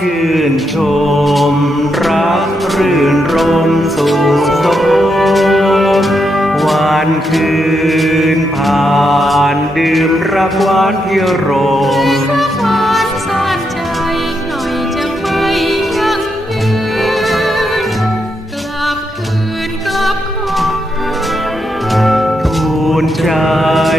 ชื่นชม รักรื่นรมสุขสมวันคืนผ่านดื่มรักหวานเที่ยวรม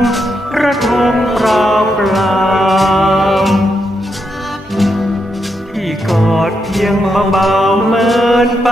มระทมเปล่าเปล่าที่กอดเพียงเบาๆเหมือนไป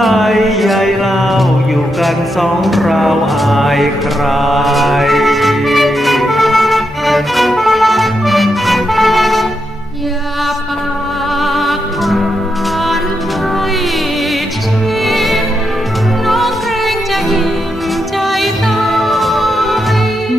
ใหญ่เล่าอยู่กันสองเราอายใคร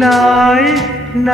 ไหนไหน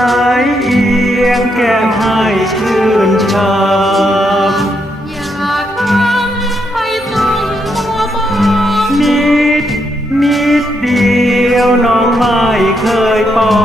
เอียงแก้มให้ชื่นชมอย่าทำให้ต้องมัวมองนิดนิดเดียวน้องไม่เคยปอ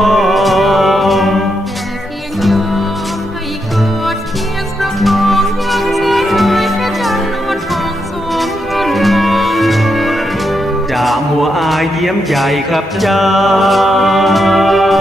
งแต่เพียงยอมให้กอดเพียงประคองยังเสียดายแค่จันทร์นวลทองสวมเงินทองจะมัวอายเยี่ยมใหญ่กับจัน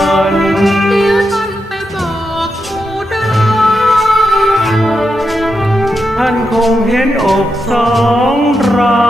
นอกสองเรา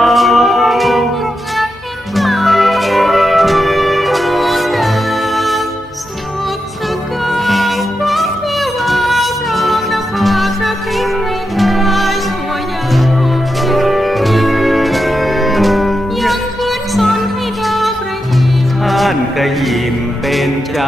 ยังคืนสนให้ดาวกระยิมท่านก็ยิ้มเป็นใจ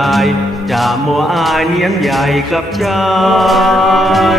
จะมัวอายเนียมใหญ่กับจั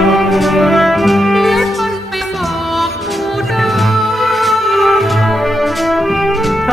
น